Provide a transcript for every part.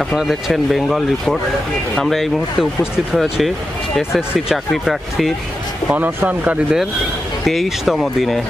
আপনারা দেখছেন বেঙ্গল রিপোর্ট। আমরা এই মুহূর্তে উপস্থিত হয়েছি এসএসসি চাকরি প্রার্থী অনশনকারীদের তেইশতম দিনে।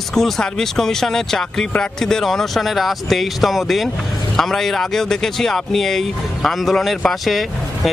স্কুল সার্ভিস কমিশনের চাকরি প্রার্থীদের অনশনের আজ তেইশতম দিন। আমরা এর আগেও দেখেছি, আপনি এই আন্দোলনের পাশে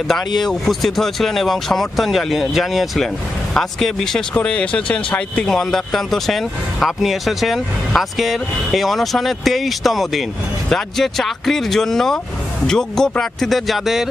দাঁড়িয়ে উপস্থিত হয়েছিলেন এবং সমর্থন জানিয়ে- জানিয়েছিলেন। আজকে বিশেষ করে এসেছেন সাহিত্যিক মন্দাক্রান্ত সেন। আপনি এসেছেন। আজকের এই অনশনের তেইশতম দিন। রাজ্যে চাকরির জন্য যোগ্য প্রার্থীদের যাদের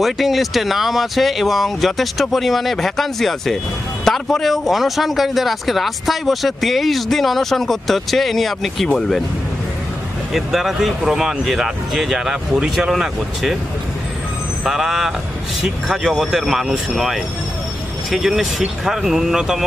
ওয়েটিং লিস্টে নাম আছে এবং যথেষ্ট পরিমাণে ভ্যাকান্সি আছে, তারপরেও অনশনকারীদের আজকে রাস্তায় বসে তেইশ দিন অনশন করতে হচ্ছে, এ নিয়ে আপনি কি বলবেন? এর দ্বারাতেই প্রমাণ যে রাজ্যে যারা পরিচালনা করছে, তারা শিক্ষা জগতের মানুষ নয়। সেই জন্য শিক্ষার ন্যূনতম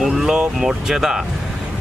মূল্য, মর্যাদা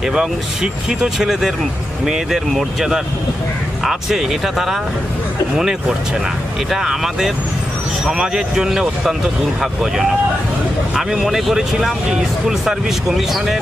এবং শিক্ষিত ছেলেদের, মেয়েদের মর্যাদা আছে, এটা তারা মনে করছে না। এটা আমাদের সমাজের জন্য অত্যন্ত দুর্ভাগ্যজনক। আমি মনে করেছিলাম যে স্কুল সার্ভিস কমিশনের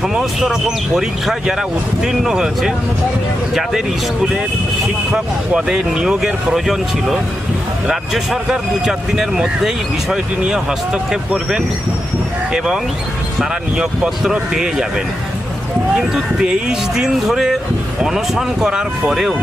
সমস্ত রকম পরীক্ষায় যারা উত্তীর্ণ হয়েছে, যাদের স্কুলের শিক্ষক পদে নিয়োগের প্রয়োজন ছিল, রাজ্য সরকার দু চার দিনের মধ্যেই বিষয়টি নিয়ে হস্তক্ষেপ করবেন এবং তারা নিয়োগপত্র পেয়ে যাবেন। কিন্তু তেইশ দিন ধরে অনশন করার পরেও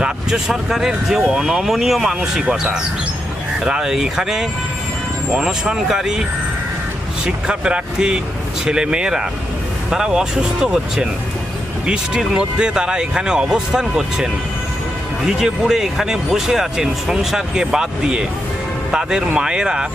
রাজ্য সরকারের যে অনমনীয় মানসিকতা এখানে অনশনকারী শিক্ষা প্রার্থী ছেলেমেয়েরা, তারা অসুস্থ হচ্ছেন। বৃষ্টির মধ্যে তারা এখানে অবস্থান করছেন। ভিজে পুড়ে এখানে বসে আছেন সংসারকে বাদ দিয়ে। তাদের মায়েরা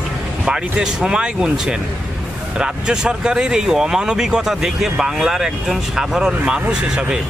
বাড়িতে সময় গুনছেন। রাজ্য সরকারের এই অমানবিকতা দেখে বাংলার একজন সাধারণ মানুষ হিসাবে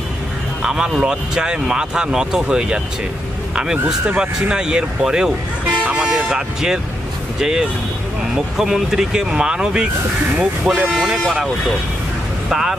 আমার লজ্জায় মাথা নত হয়ে যাচ্ছে। আমি বুঝতে পারছি না এর পরেও আমাদের রাজ্যের যে মুখ্যমন্ত্রীকে মানবিক মুখ বলে মনে করা হতো, তার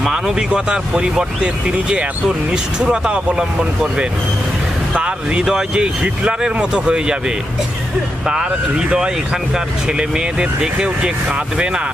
মানবিকতার পরিবর্তে তিনি যে এত নিষ্ঠুরতা অবলম্বন করবেন তার হৃদয় যে হিটলারের মতো হয়ে যাবে, তার হৃদয় এখানকার ছেলে মেয়েদের দেখেও যে কাঁদবে না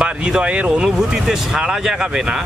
বা হৃদয়ের অনুভূতিতে সাড়া জাগাবে না,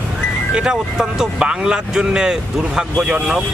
এটা অত্যন্ত বাংলার জন্যে দুর্ভাগ্যজনক।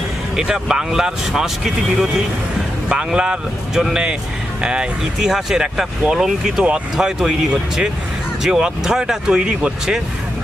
এটা বাংলার সংস্কৃতি বিরোধী, বাংলার জন্যে ইতিহাসের একটা কলঙ্কিত অধ্যায় তৈরি হচ্ছে। যে অধ্যায়টা তৈরি করছে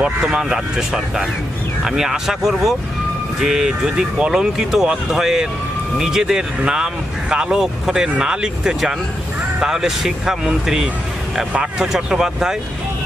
বর্তমান রাজ্য সরকার। আমি আশা করব যে যদি কলঙ্কিত অধ্যায়ের নিজেদের নাম কালো অক্ষরে না লিখতে চান, তাহলে শিক্ষামন্ত্রী পার্থ চট্টোপাধ্যায়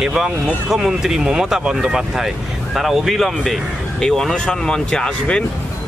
এবং মুখ্যমন্ত্রী মমতা বন্দ্যোপাধ্যায়, তারা অবিলম্বে এই অনশন মঞ্চে আসবেন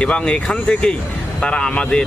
এবং এখান থেকেই তারা আমাদের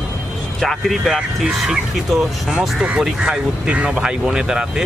চাকরি প্রার্থী, শিক্ষিত, সমস্ত পরীক্ষায় উত্তীর্ণ ভাই বোনেদের হাতে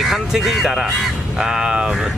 এখান থেকেই তারা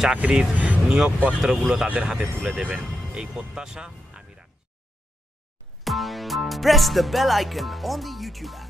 চাকরির নিয়োগপত্রগুলো তাদের হাতে তুলে দেবেন। এই প্রত্যাশা আমি রাখি press the bell icon on the YouTube app